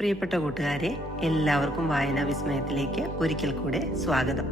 പ്രിയപ്പെട്ട കൂട്ടുകാരെ എല്ലാവർക്കും വായനാ വിസ്മയത്തിലേക്ക് ഒരിക്കൽ കൂടെ സ്വാഗതം.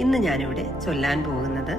ഇന്ന് ഞാനിവിടെ ചൊല്ലാൻ പോകുന്നത്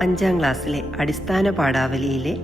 അഞ്ചാം ക്ലാസ്സിലെ അടിസ്ഥാന പാഠാവലിയിലെ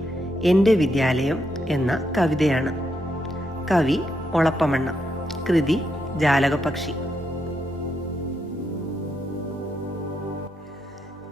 എന്റെ വിദ്യാലയം എന്ന കവിതയാണ്. കവി ഒളപ്പമണ്ണ കൃതി ജാലകപക്ഷി.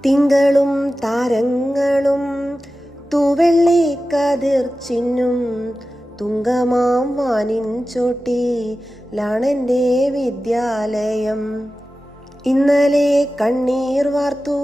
തിങ്കളും താരങ്ങളും തൂവെള്ളി കതിർ ചിന്നും തുങ്കമാം വാനിൻ ചോട്ടിലാണെന്റെ വിദ്യാലയം. ഇന്നലെ കണ്ണീർ വാർത്തു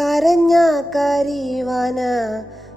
കരഞ്ഞ കരീവാന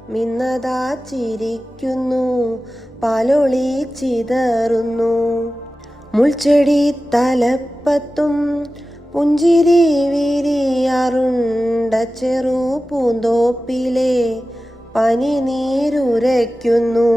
മിന്നതാ ചിരിക്കുന്നു പാലൊളി ചിതറുന്നു. മുൾച്ചെടി തലപ്പത്തും പുഞ്ചിരി വിരിയാറുണ്ട ചെറു പൂന്തോപ്പിലെ പനി നീരുരയ്ക്കുന്നു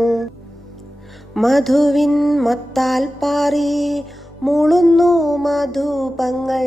മധുവിൻ മത്താൽ പാറി മുളുന്നു മധുപങ്ങൾ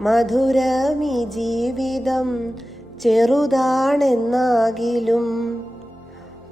മധുരമി ജീവിതം ചെറുതാണെന്നാകിലും.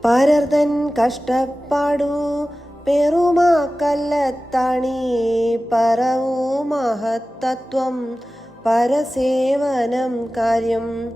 പരർതൻ കഷ്ടപ്പാടു പെറുമാക്കല്ലത്താണി പറവു മഹത്തത്വം പരസേവനം കാര്യം.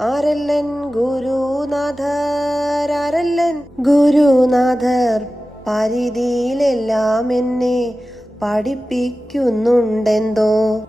ആരല്ലൻ ഗുരുനാഥർ ആരല്ലൻ ഗുരുനാഥർ പരിധിയിലെല്ലാം എന്നെ പഠിപ്പിക്കുന്നുണ്ടെന്തോ.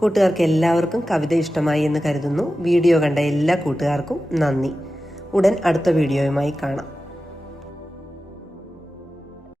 കൂട്ടുകാർക്ക് എല്ലാവർക്കും കവിത ഇഷ്ടമായി എന്ന് കരുതുന്നു. വീഡിയോ കണ്ട എല്ലാ കൂട്ടുകാർക്കും നന്ദി. ഉടൻ അടുത്ത വീഡിയോയുമായി കാണാം.